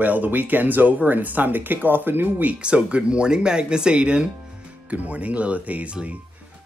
Well, the weekend's over and it's time to kick off a new week. So good morning, Magnus Aiden. Good morning, Lilith Hazley.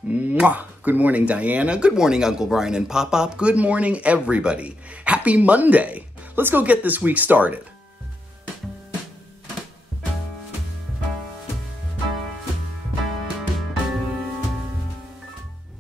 Mwah! Good morning, Diana. Good morning, Uncle Brian and Pop Pop. Good morning, everybody. Happy Monday. Let's go get this week started.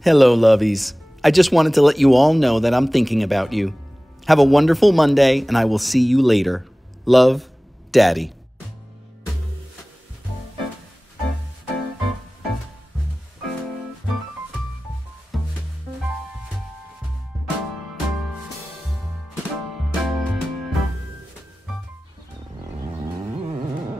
Hello, lovies. I just wanted to let you all know that I'm thinking about you. Have a wonderful Monday, and I will see you later. Love, Daddy.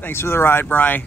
Thanks for the ride, Bry.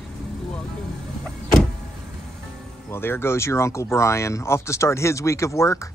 Well, there goes your Uncle Brian, off to start his week of work.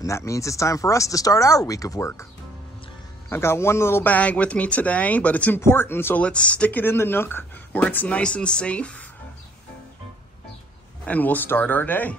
And that means it's time for us to start our week of work. I've got one little bag with me today, but it's important, so let's stick it in the nook where it's nice and safe. And we'll start our day.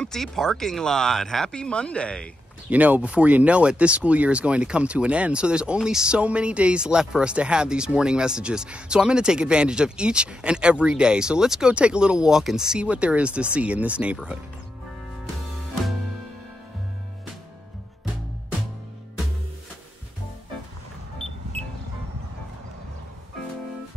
Empty parking lot. Happy Monday. You know, before you know it, this school year is going to come to an end, so there's only so many days left for us to have these morning messages. So I'm going to take advantage of each and every day. So let's go take a little walk and see what there is to see in this neighborhood.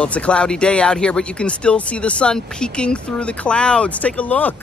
Well, it's a cloudy day out here, but you can still see the sun peeking through the clouds. Take a look.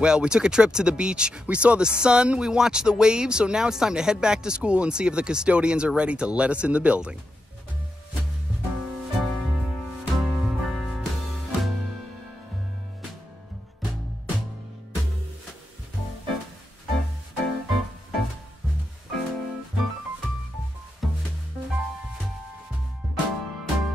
Well, we took a trip to the beach. We saw the sun, we watched the waves, so now it's time to head back to school and see if the custodians are ready to let us in the building.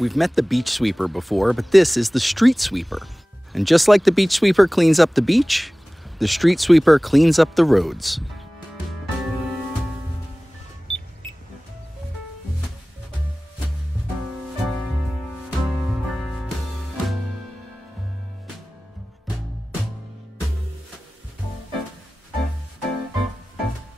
We've met the beach sweeper before, but this is the street sweeper. And just like the beach sweeper cleans up the beach, the street sweeper cleans up the roads.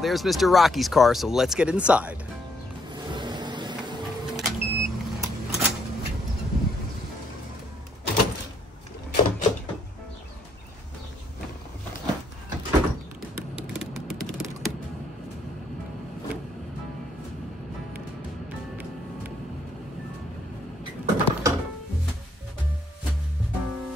There's Mr. Rocky's car, so let's get inside.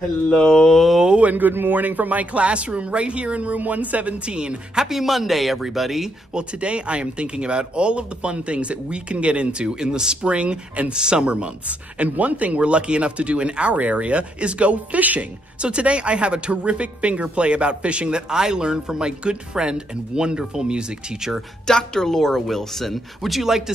Hello and good morning from my classroom right here in room 117. Happy Monday, everybody. Well, today I am thinking about all of the fun things that we can get into in the spring and summer months. And one thing we're lucky enough to do in our area is go fishing. So today I have a terrific finger play about fishing that I learned from my good friend and wonderful music teacher, Dr. Laura Wilson. Would you like to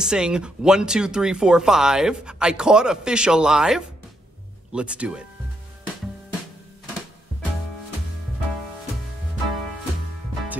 sing one, two, three, four, five? I caught a fish alive? Let's do it.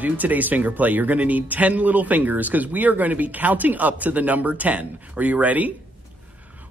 Do today's finger play, you're to need 10 little fingers because we are going to be counting up to the number 10. Are you ready?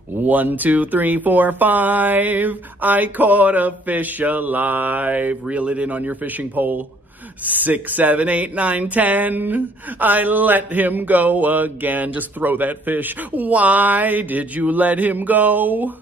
One, two, three, four, five. I caught a fish alive. Reel it in on your fishing pole. Six, seven, eight, nine, ten. I let him go again. Just throw that fish. Why did you let him go?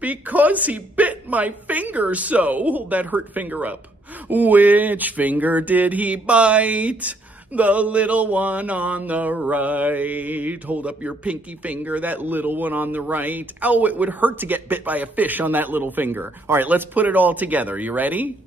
Because he bit my finger so. Hold that hurt finger up. Which finger did he bite? The little one on the right. Hold up your pinky finger, that little one on the right. Oh, it would hurt to get bit by a fish on that little finger. All right, let's put it all together. You ready?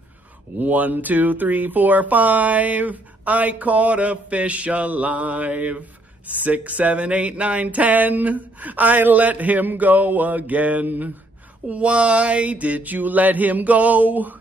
One, two, three, four, five. I caught a fish alive. Six, seven, eight, nine, ten. I let him go again. Why did you let him go?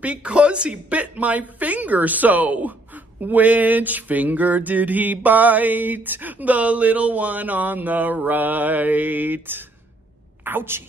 Because he bit my finger so. Which finger did he bite? The little one on the right. Ouchie.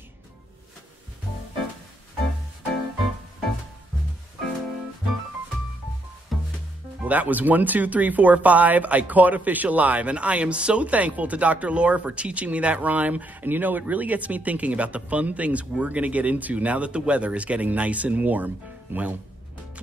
Well, that was one, two, three, four, five. I caught a fish alive. And I am so thankful to Dr. Laura for teaching me that rhyme. And you know, it really gets me thinking about the fun things we're to get into now that the weather is getting nice and warm. Well,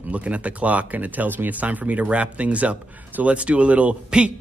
I'm looking at the clock and it tells me it's time for me to wrap things up. So let's do a little peek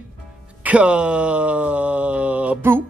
boo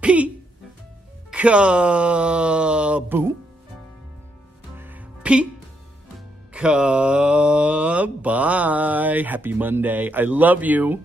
Peek boo Peek Bye. Happy Monday. I love you.